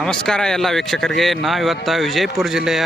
ನಮಸ್ಕಾರ ಎಲ್ಲ ವೀಕ್ಷಕರಿಗೆ. ನಾವು ಇವತ್ತು ವಿಜಯಪುರ ಜಿಲ್ಲೆಯ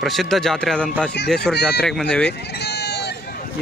ಪ್ರಸಿದ್ಧ ಜಾತ್ರೆ ಆದಂಥ ಸಿದ್ದೇಶ್ವರ ಜಾತ್ರೆಗೆ ಬಂದೇವಿ.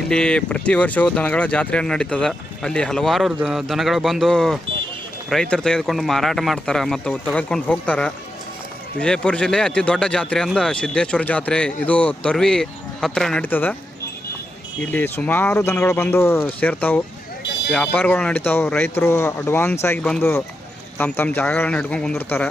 ಇಲ್ಲಿ ಪ್ರತಿ ವರ್ಷವೂ ದನಗಳ ಜಾತ್ರೆಯನ್ನು ನಡೀತದೆ. ಅಲ್ಲಿ ಹಲವಾರು ದನಗಳು ಬಂದು ರೈತರು ತೆಗೆದುಕೊಂಡು ಮಾರಾಟ ಮಾಡ್ತಾರೆ ಮತ್ತು ತೆಗೆದುಕೊಂಡು ಹೋಗ್ತಾರೆ. ವಿಜಯಪುರ ಜಿಲ್ಲೆಯ ಅತಿ ದೊಡ್ಡ ಜಾತ್ರೆ ಅಂದ ಸಿದ್ದೇಶ್ವರ ಜಾತ್ರೆ. ಇದು ತರ್ವಿ ಹತ್ತಿರ ನಡೀತದೆ. ಇಲ್ಲಿ ಸುಮಾರು ದನಗಳು ಬಂದು ಸೇರ್ತಾವೆ. ವ್ಯಾಪಾರಗಳು ನಡೀತಾವೆ. ರೈತರು ಅಡ್ವಾನ್ಸ್ ಆಗಿ ಬಂದು ತಮ್ಮ ತಮ್ಮ ಜಾಗಗಳನ್ನ ಹಿಡ್ಕೊಂಡು ಕುಂದಿರ್ತಾರೆ.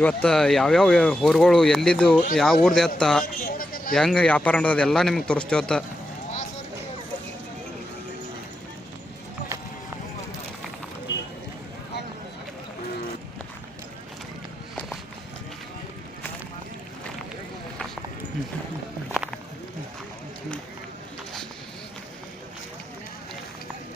ಇವತ್ತು ಯಾವ್ಯಾವ ಊರುಗಳು ಎಲ್ಲಿದ್ದು, ಯಾವ ಊರ್ದು ಎತ್ತ, ಹೆಂಗೆ ವ್ಯಾಪಾರ ನಡೆದ ಎಲ್ಲ ನಿಮ್ಗೆ ತೋರಿಸ್ತೀವತ್ತ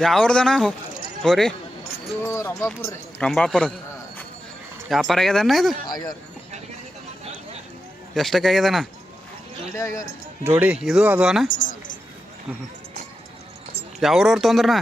ಯಾವ್ರದನ ಹೋರಿ. ರಂಭಾಪುರ. ವ್ಯಾಪಾರ ಆಗ್ಯದಣ್ಣ ಇದು? ಎಷ್ಟಕ್ಕೆ ಆಗ್ಯದಣ್ಣ ಜೋಡಿ, ಇದು ಅದು ಅಣ್ಣ? ಯಾವ್ರವ್ರು ತೊಂದ್ರಣ್ಣ?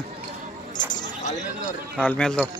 ಅಲ್ಮೇಲ್ದವ್ರಿ ಆಲ್ಮೇಲ್ದವ್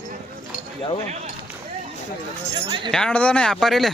ಯಾವ ಹ್ಯಾ ನಡ್ದಣ್ಣ ವ್ಯಾಪಾರ ಇಲ್ಲಿ?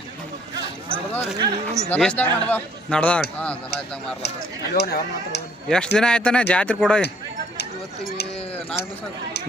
ಎಷ್ಟು ದಿನ ಆಯ್ತಾನೆ ಜಾತ್ರೆ ಕೂಡ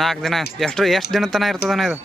ನಾಲ್ಕು ದಿನ ಎಷ್ಟು ಎಷ್ಟು ದಿನ ತನಕ ಇರ್ತದಣ್ಣ ಇದು?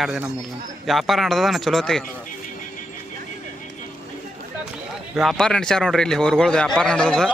ಎರಡು ದಿನ ಮೂರು ದಿನ. ವ್ಯಾಪಾರ ನಡ್ದದಣ್ಣ ಚಲೋ ಹೊತ್ತಿಗೆ? ವ್ಯಾಪಾರ ನಡೆಸ್ಯಾರ ನೋಡ್ರಿ ಇಲ್ಲಿ ಹೊರಗಳ್ದು ವ್ಯಾಪಾರ ನಡೆದದ.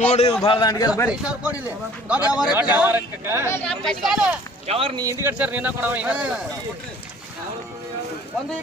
ನೋಡಿ ಭಾಳ ಬರ್ರಿ. ಒಂದು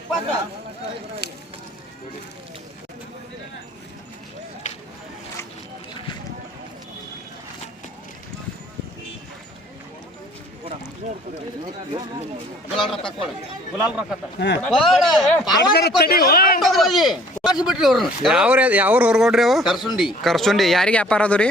ಯಾವ್ರು ಹೊರಗೋಡ್ರಿ ಅವು ಕರ್ಸುಂಡಿ. ಕರ್ಸುಂಡಿ ಯಾರಿಗೆ ವ್ಯಾಪಾರ ಅದು ರೀ?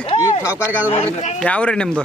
ಯಾವ್ರಿ ನಿಮ್ದು?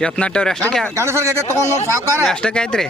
ಯತ್ನಾಟ್ಯವ್ರು ಎಷ್ಟಕ್ಕೆ ಎಷ್ಟಕ್ಕೆ ಐತ್ರಿ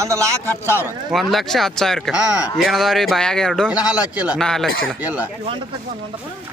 ಒಂದು ಲಾಕ್ ಹತ್ತು ಸಾವಿರ. ಒಂದ್ ಲಕ್ಷ ಹತ್ತು ಸಾವಿರಕ್ಕೆ. ಹಾ. ಏನದಾವ್ರಿ ಬಾಯಾಗ ಎರಡು? ಇನ್ನ ಹಾಲು ಹಚ್ಚಿಲ್ಲ ನಾ ಹಲ್ಲ ಹಚ್ಚಿಲ್ಲ ಇಲ್ಲ.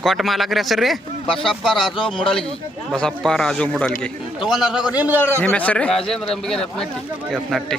ಕೊಟ್ಟ ಮಾಲಕ್ರ ಹೆಸರ್ರಿ ರೀ? ಬಸಪ್ಪ ರಾಜು ಮುಡಲ್ಗಿ. ಬಸಪ್ಪ ರಾಜು ಮುಡಲ್ಗಿ. ನಿಮ್ ನಿಮ್ದು ಹೇಳ್ರಿ ನಿಮ್ಮ ಹೆಸರು ರೀ? ರಾಜೇಂದ್ರ ರತ್ನಟ್ಟಿ ಯತ್ನಟ್ಟಿ.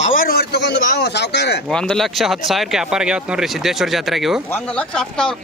ಪವರ್ ನೋಡಿ ತಗೊಂಡು ಬಾವ ಸಾವುಕಾರ. ಒಂದು ಲಕ್ಷ ಹತ್ತು ಸಾವಿರಕ್ಕೆ ವ್ಯಾಪಾರ ಯಾವತ್ತು ನೋಡ್ರಿ ಸಿದ್ದೇಶ್ವರ ಜಾತ್ರೆಗೆ ಇವು. ಒಂದು ಲಕ್ಷ ಹತ್ತು ಸಾವಿರ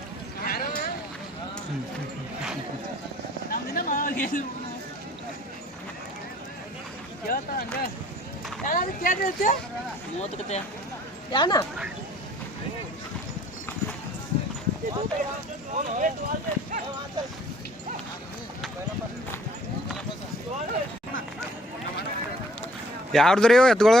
ಯಾವ್ದು ರೀ ಇವು ಎತ್ಗಳು?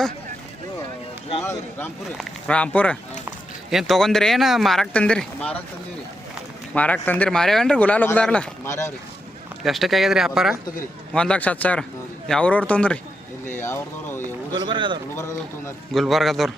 ರಾಮ್ಪುರಿ. ರಾಂಪುರ ಏನು ತೊಗೊಂದಿರಿ ಏನು ಮಾರಕ್ಕೆ ತಂದಿರಿ? ಮಾರಕ್ಕೆ ತಂದಿರಿ. ಮಾರ್ಯಾವೇನ್ರಿ? ಗುಲಾಲ್ ಹೋಗ್ದಾರಲ್ಲ ಮಾರ್ಯಾವ್ರಿ. ಎಷ್ಟಕ್ಕೆ ಆಗ್ಯದ್ರಿ ವ್ಯಾಪಾರ? ತೆಗಿರಿ. ಒಂದು ಲಕ್ಷ ಹತ್ತು ಸಾವಿರ. ಯಾವ್ರವ್ರು ತೊಂದ್ರಿ? ಗುಲ್ಬರ್ಗದವ್ರು. ಗುಲ್ಬರ್ಗದವ್ರು ತೊಗೊಂಡ್ರಿ ಗುಲ್ಬರ್ಗದವ್ರು.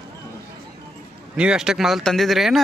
ನೀವು ಎಷ್ಟಕ್ಕೆ ಮೊದಲು ತಂದಿದ್ರಿ ಏನು?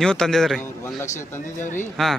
ನೀವು. ತಂದಿದ್ರಿ? ಒಂದ್ ಹಾಂ.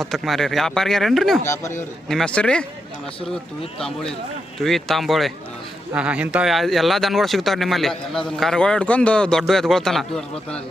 ಹತ್ತಕ್ ಮಾರಿವ್ರಿ. ವ್ಯಾಪಾರಿ ಯಾರೇನ್ರಿ ನೀವು? ನಿಮ್ಮ ಹೆಸರು ರೀ? ನಮ್ಮ ಹೆಸರು ತುಯಿ ತಾಂಬೋಳಿ ರೀ. ತುಯಿ ತಾಂಬೋಳೆ. ಹಾಂ ಹಾಂ ಇಂಥವು ಎಲ್ಲ ದನಗಳು ಸಿಗ್ತಾವ್ರಿ ನಿಮ್ಮಲ್ಲಿ. ಕರಗಳು ಹಿಡ್ಕೊಂಡು ದೊಡ್ಡ ಎತ್ಕೊಳ್ತಾನ.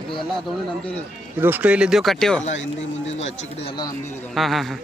ಇದು ಎಲ್ಲ ದೋಣಿ ಇದು ಇದಷ್ಟು ಇಲ್ಲಿದ್ದೀವಿ ಕಟ್ಟಿವು ಎಲ್ಲ ಹಿಂದಿ ಮುಂದಿಂದು ಅಚ್ಚಿ ಗಿಡ ಎಲ್ಲ ನಮ್ದಿರಿ ಇದು ಹಾಂ ಹಾಂ ಹಾಂ.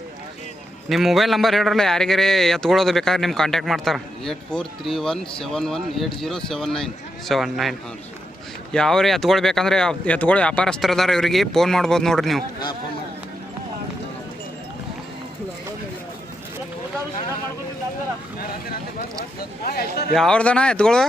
ನಿಮ್ಮ ಮೊಬೈಲ್ ನಂಬರ್ ಹೇಳ್ರಲ್ಲ ಯಾರಿಗಾರೆ ಎತ್ಕೊಳ್ಳೋದು ಬೇಕಾದ್ರೆ ನಿಮ್ಮ ಕಾಂಟ್ಯಾಕ್ಟ್ ಮಾಡ್ತಾರೆ. Eight four three one seven one eight zero seven nine. Seven nine. ಹಾಂ ರೀ ಯಾವ ರೀ ಎತ್ಕೊಳ್ಬೇಕಂದ್ರೆ ಬೇಕಂದ್ರೆ ಎತ್ಗಳು ವ್ಯಾಪಾರಸ್ಥರು ಅದಾರ ಇವರಿಗೆ ಫೋನ್ ಮಾಡ್ಬೋದು ನೋಡ್ರಿ ನೀವು. ಹಾಂ ಫೋನ್ ಮಾಡಿ ಯಾವ್ದನ ಎತ್ಗಳು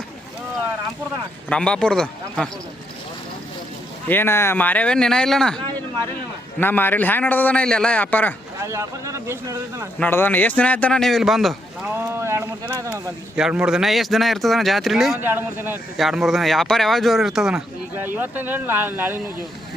ರಂಭಾಪುರದ ಹಾಂ. ಏನು ಮಾರ್ಯಾವೇನು ನಿನ ಇಲ್ಲಣ್ಣ ನಾ ಮಾರಿಲ್ಲ ಹ್ಯಾಂಗೆ ನಡ್ದದಣ್ಣ ಇಲ್ಲಿ ಎಲ್ಲ ವ್ಯಾಪಾರ? ನಡ್ದಣ್ಣ ಎಷ್ಟು ದಿನ ಆಯ್ತಣ್ಣ ನೀವು ಇಲ್ಲಿ ಬಂದು? ಎರಡು ಮೂರು ದಿನ ಎಷ್ಟು ದಿನ ಇರ್ತದಣ್ಣ ಜಾತ್ರೆಲಿ? ಎರಡು ಮೂರು ದಿನ ವ್ಯಾಪಾರ ಯಾವಾಗ ಜೋರು ಇರ್ತದಣ್ಣ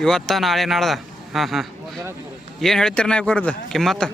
ಇವತ್ತ ನಾಳೆ ನಾಡ್ದ ಹಾಂ ಹಾಂ. ಏನು ಹೇಳ್ತೀರ ನಾ ಇವ್ರದ್ದು ಕಿಮ್ಮತ್ತ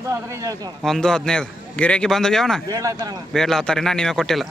ಒಂದು ಹದಿನೈದು. ಗಿರಾಕಿ ಬಂದು ಹೋಗ್ಯಾವಣ್ಣ ಬೇಡ್ಲ ಬೇಡ ಆತಾರಿನ ನೀವೇ ಕೊಟ್ಟಿಲ್ಲ.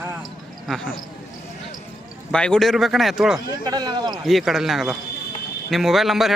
ಹಾಂ. ಹಾಂ ಬಾಯಿಗೂಡಿ ಇರ್ಬೇಕಣ್ಣ ಎತ್ತುಗಳು? ಈ ಕಡಲ್ನಾಗ ಅದಾವ ನಿಮ್ಮ mobile number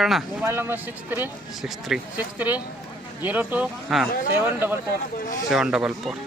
number six three six three six three zero ಹಾಂ. Seven double four seven double four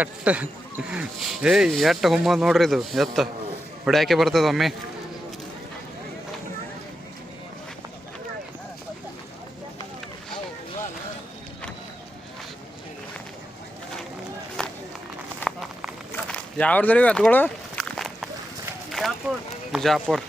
ಎಟ್ಟ ಏಯ್ ಎಟ್ಟ ಹುಮ್ಮ ನೋಡ್ರಿ ಇದು ಎತ್ತ. ಹೊಡ್ಯಾಕೆ ಬರ್ತದ ಒಮ್ಮೆ? ಯಾವ್ದ್ರಿ ಎತ್ಗಳು ಬಿಜಾಪುರ್.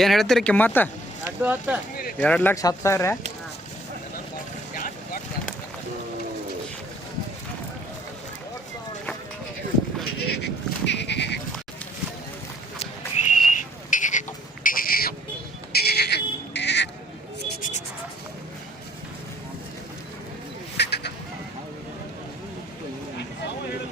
ಏನು ಹೇಳ್ತೀರಿ ಕಿಮ್ಮತ್ತ? ಎರಡು ಲಕ್ಷ ಹತ್ತು ಸಾವಿರ.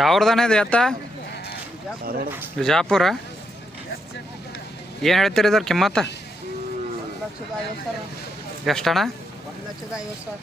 ಯಾವ್ದಾನೆ ಇದು ಎತ್ತ? ಬಿಜಾಪುರ? ಏನು ಹೇಳ್ತೀರಿ ಇದ್ರ ಕಿಮ್ಮತ್ತ? ಎಷ್ಟಣ್ಣ?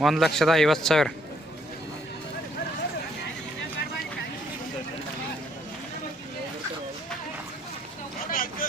ಒಂದು ಲಕ್ಷದ ಐವತ್ತು ಸಾವಿರ.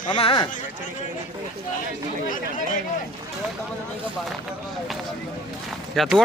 ಅಮ್ಮ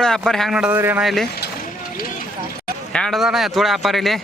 ವ್ಯಾಪಾರ ಹೆಂಗೆ ನಡ್ದದ್ರಿ ಅಣ್ಣ ಇಲ್ಲಿ? ಹೆಂಗೆ ಎತ್ತುಗಳ ವ್ಯಾಪಾರ ಇಲ್ಲಿ?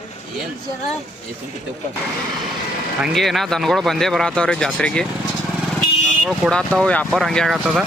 ಹಂಗೇನ ದನಗಳು ಬಂದೇ ಬರತ್ತವ್ರಿ ಜಾತ್ರೆಗೆ. ದನಗಳು ಕೊಡತ್ತಾವ ವ್ಯಾಪಾರ ಹಂಗೆ ಆಗತ್ತದ.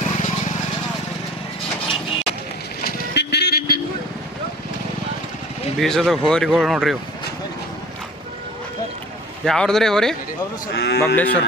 ಬೀಜದ ಹೋರಿಗಳು ನೋಡ್ರಿ ಇವು. ಯಾವ್ದ್ರಿ ಹೋರಿ? ಬಬ್ಲೇಶ್ವರ.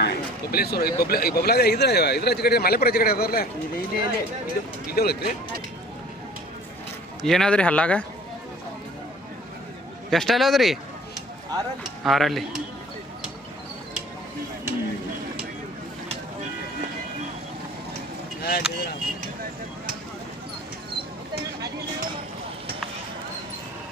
ಏನಾದ್ರಿ ಹಲ್ಲಾಗ? ಎಷ್ಟಲ್ಲ ಅದ್ರಿ? ಆರಲ್ಲಿ.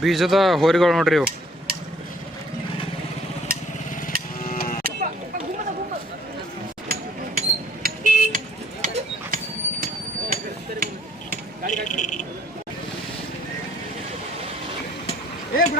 ಬೀಜದ ಹೋರಿಗಳು ನೋಡ್ರಿ ಇವು.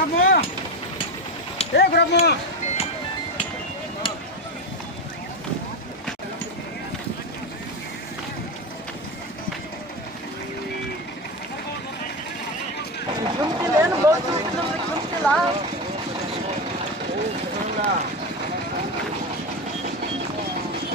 ಏ ಬ್ರಹ್ಮ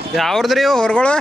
ಏ ಯಾವ್ದ್ರಿ ಇವು ಹೊರಗಳು?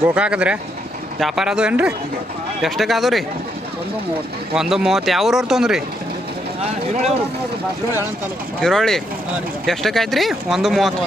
ಗೋಕಾಕದ್ರಿ? ವ್ಯಾಪಾರ ಅದು ಏನ್ರಿ? ಎಷ್ಟಕ್ಕೆ ಅದು ರೀ? ಒಂದು ಮೂವತ್ತು. ಒಂದು ಮೂವತ್ತು ಯಾವ ಊರವ್ರು ತೊಂದ್ರಿ? ಈರುಳ್ಳಿ. ಎಷ್ಟಕ್ಕೆ ಆಯ್ತು ರೀ ಒಂದು ಮೂವತ್ತು.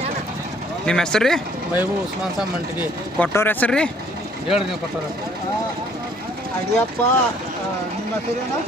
ನಿಮ್ಮ ಹೆಸರು ರೀ ಮೈಬೂ ಉಸ್ಮಾನ್ ಸಾಬ್ ಮಂಟ್ಗಿ ಕೊಟ್ಟವ್ರ ಹೆಸರು ರೀ ಹೇಳ್ರಿ ನೀವು ಕೊಟ್ಟವ್ರ ಅಡಿಯಪ್ಪ ನಿಮ್ಮ ಹೆಸರೇನು?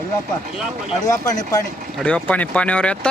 ಅಡಿಯಪ್ಪ ಅಡಿಯಪ್ಪ ನಿಪ್ಪಾಣಿ. ಅವ್ರ ಎತ್ತ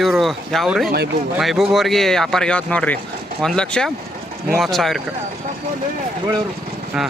ಇವರು ಯಾವ್ರಿ? ಮೈಬೂಬ್. ಮೈಬೂಬ್ ಅವ್ರಿಗೆ ವ್ಯಾಪಾರ ಯಾವತ್ತು ನೋಡ್ರಿ. ಒಂದು ಲಕ್ಷ ಮೂವತ್ತು ಸಾವಿರಕ್ಕೆ. ಹಾಂ.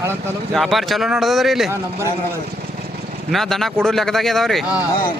ವ್ಯಾಪಾರ ಚಲೋ ನೋಡದದ್ರಿ ಇಲ್ಲಿ? ನಾ ದನ ಕೊಡೋ ಲೆಕ್ಕದಾಗೆ ಅದಾವ್ರಿ? ಹಾಂ.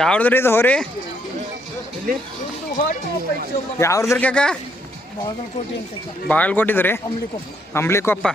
ಯಾವ್ದ್ರಿ ಇದು ಹೋರಿ? ಯಾವ್ದ್ರಿ ಕಾಕ? ಬಾಗಲಕೋಟಿದ್ರಿ ಅಂಬ್ಲಿಕೊಪ್ಪ.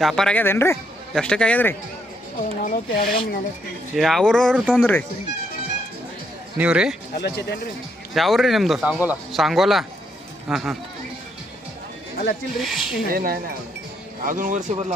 ವ್ಯಾಪಾರ ಆಗ್ಯದೇನ್ರಿ? ಎಷ್ಟಕ್ಕೆ ಆಗ್ಯದ್ರಿ? ಯಾವ್ರವ್ರು ತೊಂದ್ರಿ? ನೀವು ರೀ ಯಾವ್ರಿ ನಿಮ್ಮದು ಸಾಂಗೋಲ. ಹಾಂ ಹಾಂ. ಅಲ್ಲ ಅದನ್ನ ವರ್ಷ ಬದಲ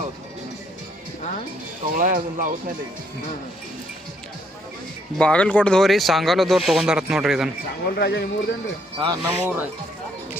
ಬಾಗಲಕೋಟದ ಹೋರಿ ಸಾಂಗೋಲದವ್ರು ತೊಗೊಂಡಾರತ್ ನೋಡ್ರಿ ಇದನ್ನು ಸಾಂಗೋಲ ರಾಜ ನಿಮ್ಮೂರ್ದೇನ್ರಿ? ಹಾಂ ನಮ್ಮೂರ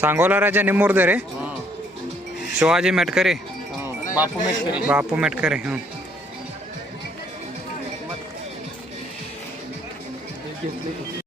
ಸಾಂಗೋಲ ರಾಜ ನಿಮ್ಮೂರ್ದೇ ರೀ? ಶಿವಾಜಿ ಮೆಟ್ಕರಿ? ಬಾಪು ಮೆಟ್ಕರಿ. ಬಾಪು ಮೆಟ್ಕರಿ ಹ್ಞೂ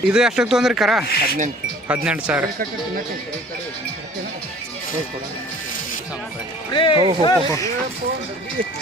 ಇದು ಎಷ್ಟು ಅಂದ್ರೆ ಕರ? ಹದಿನೆಂಟು ಹದಿನೆಂಟು ಸಾವಿರ.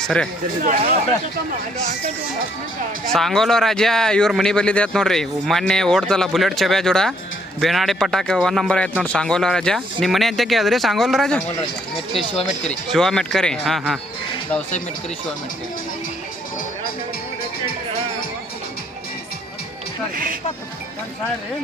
ಸರಿ. ಸಾಂಗೋಲ ರಾಜ ಇವ್ರ ಮನಿ ಬಲ್ಲಿದೆ ಆಯ್ತು ನೋಡ್ರಿ. ಮೊನ್ನೆ ಓಡ್ತಲ್ಲ ಬುಲೆಟ್ ಚಬೆ ಜೋಡ. ಬೇನಾಡಿ ಪಟಾಕ ಒನ್ ನಂಬರ್ ಆಯ್ತು ನೋಡ್ರಿ ಸಾಂಗೋಲ ರಾಜ ನಿಮ್ಮ ಮನೆ ಅಂತಕ್ಕೆ ಅದ್ರಿ ಸಾಂಗೋಲ ರಾಜ ಶಿವ ಮೆಟ್ಕರಿ ಶಿವ ಮೆಟ್ಕರಿ ಹಾಂ ಹಾಂ. ಶಿವ ಮೆಟ್ಕರಿ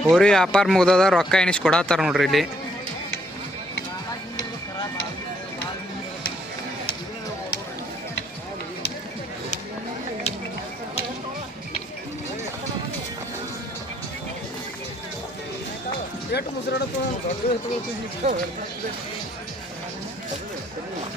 ಹೋರಿ ವ್ಯಾಪಾರ ಮುಗ್ದದ ರೊಕ್ಕ ಎಣಿಸ್ ಕೊಡತ್ತಾರ ನೋಡ್ರಿ ಇಲ್ಲಿ.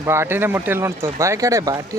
ಬಾಟಿನೇ ಮುಟ್ಟಿಲ್ಲ ನೋಡ್ತು. ಬಾಯ್ ಕಡೆ ಬಾಟಿ.